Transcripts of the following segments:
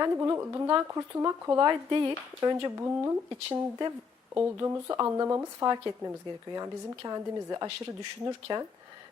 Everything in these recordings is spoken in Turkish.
Yani bunu bundan kurtulmak kolay değil. Önce bunun içinde olduğumuzu anlamamız, fark etmemiz gerekiyor. Yani bizim kendimizi aşırı düşünürken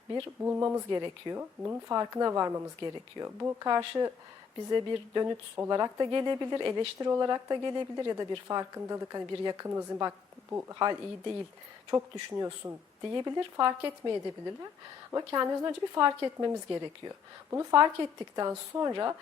bir bulmamız gerekiyor. Bunun farkına varmamız gerekiyor. Bu karşı bize bir dönüt olarak da gelebilir, eleştiri olarak da gelebilir ya da bir farkındalık hani bir yakınımızın bak bu hal iyi değil, çok düşünüyorsun diyebilir, fark etmeyebilirler. Ama kendimizden önce bir fark etmemiz gerekiyor. Bunu fark ettikten sonra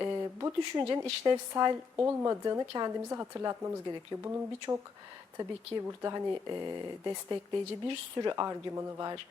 e, bu düşüncenin işlevsel olmadığını kendimize hatırlatmamız gerekiyor. Bunun birçok tabii ki burada hani e, destekleyici bir sürü argümanı var,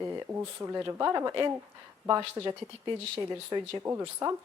e, unsurları var ama en başlıca tetikleyici şeyleri söyleyecek olursam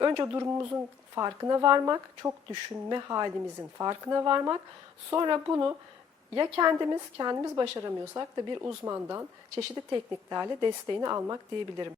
önce durumumuzun farkına varmak, çok düşünme halimizin farkına varmak, sonra bunu ya kendimiz kendimiz başaramıyorsak da bir uzmandan çeşitli tekniklerle desteğini almak diyebilirim.